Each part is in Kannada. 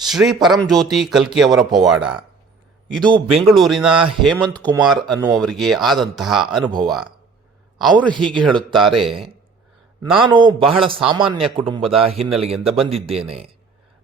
ಶ್ರೀ ಪರಂಜ್ಯೋತಿ ಕಲ್ಕಿಯವರ ಪವಾಡ. ಇದು ಬೆಂಗಳೂರಿನ ಹೇಮಂತ್ ಕುಮಾರ್ ಅನ್ನುವವರಿಗೆ ಆದಂತಹ ಅನುಭವ. ಅವರು ಹೀಗೆ ಹೇಳುತ್ತಾರೆ, ನಾನು ಬಹಳ ಸಾಮಾನ್ಯ ಕುಟುಂಬದ ಹಿನ್ನೆಲೆಯಿಂದ ಬಂದಿದ್ದೇನೆ.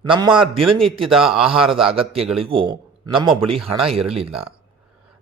ನಮ್ಮ ದಿನನಿತ್ಯದ ಆಹಾರದ ಅಗತ್ಯಗಳಿಗೂ ನಮ್ಮ ಬಳಿ ಹಣ ಇರಲಿಲ್ಲ.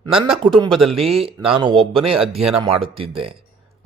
ನನ್ನ ಕುಟುಂಬದಲ್ಲಿ ನಾನು ಒಬ್ಬನೇ ಅಧ್ಯಯನ ಮಾಡುತ್ತಿದ್ದೆ.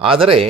ಆದರೆ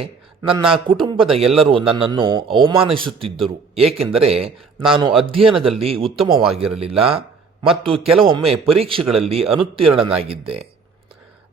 ನನ್ನ ಕುಟುಂಬದ ಎಲ್ಲರೂ ನನ್ನನ್ನು ಅವಮಾನಿಸುತ್ತಿದ್ದರು. ಏಕೆಂದರೆ ನಾನು ಅಧ್ಯಯನದಲ್ಲಿ ಉತ್ತಮವಾಗಿರಲಿಲ್ಲ ಮತ್ತು ಕೆಲವೊಮ್ಮೆ ಪರೀಕ್ಷೆಗಳಲ್ಲಿ ಅನುತ್ತೀರ್ಣನಾಗಿದ್ದೆ.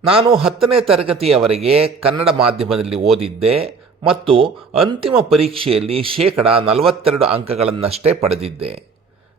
ನಾನು ಹತ್ತನೇ ತರಗತಿಯವರೆಗೆ ಕನ್ನಡ ಮಾಧ್ಯಮದಲ್ಲಿ ಓದಿದ್ದೆ ಮತ್ತು ಅಂತಿಮ ಪರೀಕ್ಷೆಯಲ್ಲಿ ಶೇಕಡ ನಲವತ್ತೆರಡು ಅಂಕಗಳನ್ನಷ್ಟೇ ಪಡೆದಿದ್ದೆ.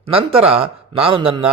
ನಂತರ ನಾನು ನನ್ನ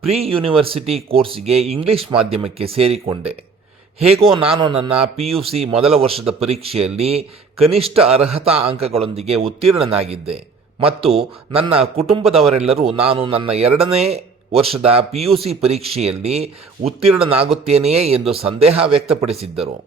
ಪ್ರೀ ಯೂನಿವರ್ಸಿಟಿ ಕೋರ್ಸಿಗೆ ಇಂಗ್ಲಿಷ್ ಮಾಧ್ಯಮಕ್ಕೆ ಸೇರಿಕೊಂಡೆ. ಹೇಗೋ ನಾನು ನನ್ನ ಪಿ ಯು ಸಿ ಮೊದಲ ವರ್ಷದ ಪರೀಕ್ಷೆಯಲ್ಲಿ ಕನಿಷ್ಠ ಅರ್ಹತಾ ಅಂಕಗಳೊಂದಿಗೆ ಉತ್ತೀರ್ಣನಾಗಿದ್ದೆ. ಮತ್ತು ನನ್ನ ಕುಟುಂಬದವರೆಲ್ಲರೂ ನಾನು ನನ್ನ ಎರಡನೇ ವರ್ಷದ ಪಿ ಯು ಸಿ ಪರೀಕ್ಷೆಯಲ್ಲಿ ಉತ್ತೀರ್ಣನಾಗುತ್ತೇನೆಯೇ ಎಂದು ಸಂದೇಹ ವ್ಯಕ್ತಪಡಿಸಿದ್ದರು.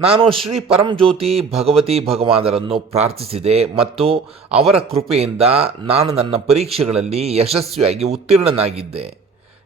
ನಾನು ಶ್ರೀ ಪರಂಜ್ಯೋತಿ ಭಗವತಿ ಭಗವಾನರನ್ನು ಪ್ರಾರ್ಥಿಸಿದೆ ಮತ್ತು ಅವರ ಕೃಪೆಯಿಂದ ನಾನು ನನ್ನ ಪರೀಕ್ಷೆಗಳಲ್ಲಿ ಯಶಸ್ವಿಯಾಗಿ ಉತ್ತೀರ್ಣನಾಗಿದ್ದೆ.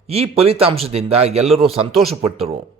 ಈ ಫಲಿತಾಂಶದಿಂದ ಎಲ್ಲರೂ ಸಂತೋಷಪಟ್ಟರು.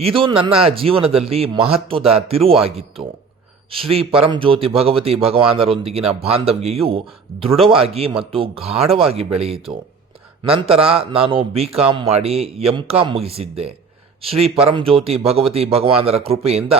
ಇದು ನನ್ನ ಜೀವನದಲ್ಲಿ ಮಹತ್ವದ ತಿರುವಾಗಿತ್ತು. ಶ್ರೀ ಪರಂಜ್ಯೋತಿ ಭಗವತಿ ಭಗವಾನರೊಂದಿಗಿನ ಬಾಂಧವ್ಯವು ದೃಢವಾಗಿ ಮತ್ತು ಗಾಢವಾಗಿ ಬೆಳೆಯಿತು. ನಂತರ ನಾನು ಬಿ ಕಾಮ್ ಮಾಡಿ ಎಂ ಕಾಮ್ ಮುಗಿಸಿದ್ದೆ. ಶ್ರೀ ಪರಂಜ್ಯೋತಿ ಭಗವತಿ ಭಗವಾನರ ಕೃಪೆಯಿಂದ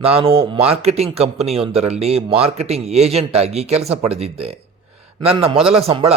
ನಾನು ಮಾರ್ಕೆಟಿಂಗ್ ಕಂಪನಿಯೊಂದರಲ್ಲಿ ಮಾರ್ಕೆಟಿಂಗ್ ಏಜೆಂಟ್ ಆಗಿ ಕೆಲಸ ಪಡೆದಿದ್ದೆ. ನನ್ನ ಮೊದಲ ಸಂಬಳ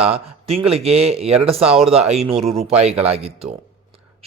ತಿಂಗಳಿಗೆ ಎರಡು ಸಾವಿರದ ಐನೂರು ರೂಪಾಯಿಗಳಾಗಿತ್ತು.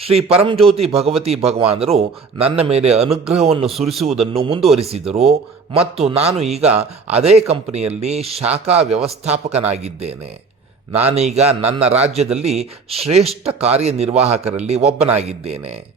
ಶ್ರೀ ಪರಂಜ್ಯೋತಿ ಭಗವತಿ ಭಗವಾನರು ನನ್ನ ಮೇಲೆ ಅನುಗ್ರಹವನ್ನು ಸುರಿಸುವುದನ್ನು ಮುಂದುವರಿಸಿದರು ಮತ್ತು ನಾನು ಈಗ ಅದೇ ಕಂಪನಿಯಲ್ಲಿ ಶಾಖಾ ವ್ಯವಸ್ಥಾಪಕನಾಗಿದ್ದೇನೆ. ನಾನೀಗ ನನ್ನ ರಾಜ್ಯದಲ್ಲಿ ಶ್ರೇಷ್ಠ ಕಾರ್ಯನಿರ್ವಾಹಕರಲ್ಲಿ ಒಬ್ಬನಾಗಿದ್ದೇನೆ.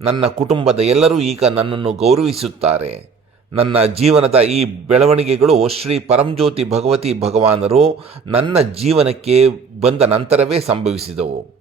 ನನ್ನ ಕುಟುಂಬದ ಎಲ್ಲರೂ ಈಗ ನನ್ನನ್ನು ಗೌರವಿಸುತ್ತಾರೆ. ನನ್ನ ಜೀವನದ ಈ ಬೆಳವಣಿಗೆಗಳು ಶ್ರೀ ಪರಂಜ್ಯೋತಿ ಭಗವತಿ ಭಗವಾನರು ನನ್ನ ಜೀವನಕ್ಕೆ ಬಂದ ನಂತರವೇ ಸಂಭವಿಸಿದವು.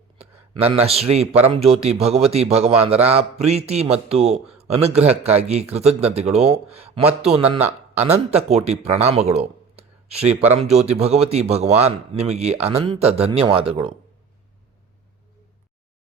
ನನ್ನ ಶ್ರೀ ಪರಂಜ್ಯೋತಿ ಭಗವತಿ ಭಗವಾನರ ಪ್ರೀತಿ ಮತ್ತು ಅನುಗ್ರಹಕ್ಕಾಗಿ ಕೃತಜ್ಞತೆಗಳು ಮತ್ತು ನನ್ನ ಅನಂತ ಕೋಟಿ ಪ್ರಣಾಮಗಳು. ಶ್ರೀ ಪರಂಜ್ಯೋತಿ ಭಗವತಿ ಭಗವಾನ್, ನಿಮಗೆ ಅನಂತ ಧನ್ಯವಾದಗಳು.